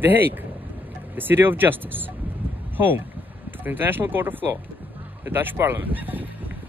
The Hague, the city of justice, home to the International Court of Law, the Dutch Parliament,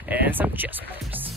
and some chess players.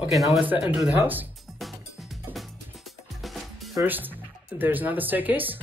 Okay, now let's enter the house. First, there's another staircase.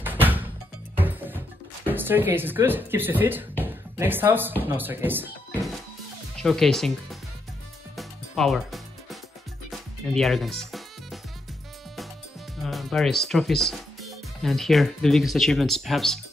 Staircase is good, keeps you fit. Next house, no staircase. Showcasing power and the arrogance. Uh, various trophies, and here the biggest achievements, perhaps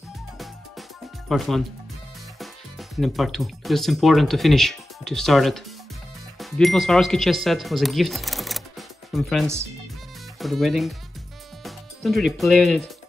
part one and then part two. Because it's important to finish what you started. The beautiful Swarovski chess set was a gift from friends for the wedding. Don't really play on it,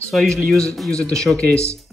so I usually use it use it to showcase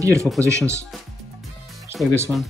beautiful positions, like this one.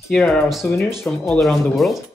Here are our souvenirs from all around the world.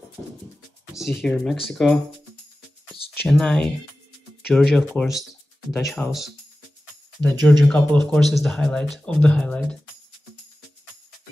See here, Mexico, it's Chennai, Georgia, of course, Dutch house. The Georgian couple, of course, is the highlight of the highlight.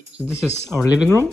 So this is our living room.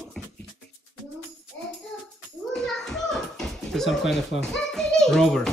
This is some kind of a rover.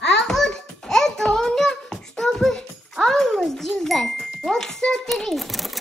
А вот это у меня, чтобы алмаз держать. Вот смотри.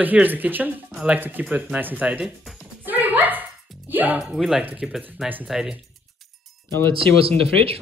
So here's the kitchen. I like to keep it nice and tidy. Sorry, what? You? Uh, we like to keep it nice and tidy. Now let's see what's in the fridge.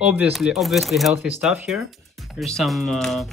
Obviously, obviously healthy stuff here. There's some uh,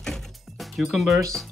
cucumbers,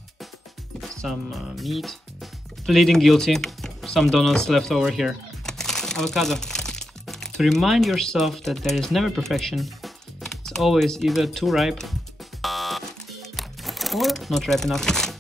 some uh, meat, pleading guilty, some donuts left over here, avocado. To remind yourself that there is never perfection, it's always either too ripe or not ripe enough.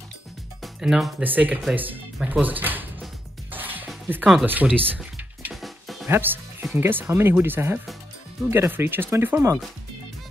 And now the sacred place, my closet. With countless hoodies. Perhaps, if you can guess how many hoodies I have, you'll get a free Chess 24 mug.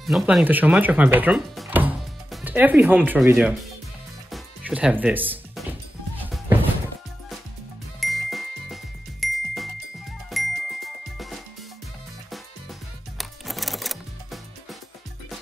Not planning to show much of my bedroom, but every home tour video should have this.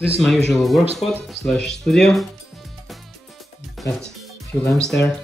This is my usual work spot slash studio. Got few lamps there.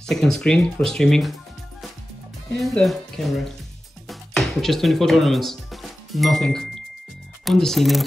Second screen for streaming. And the camera. For Chess 24 tournaments. Nothing. On the ceiling.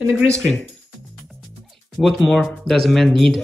And a green screen. What more does a man need?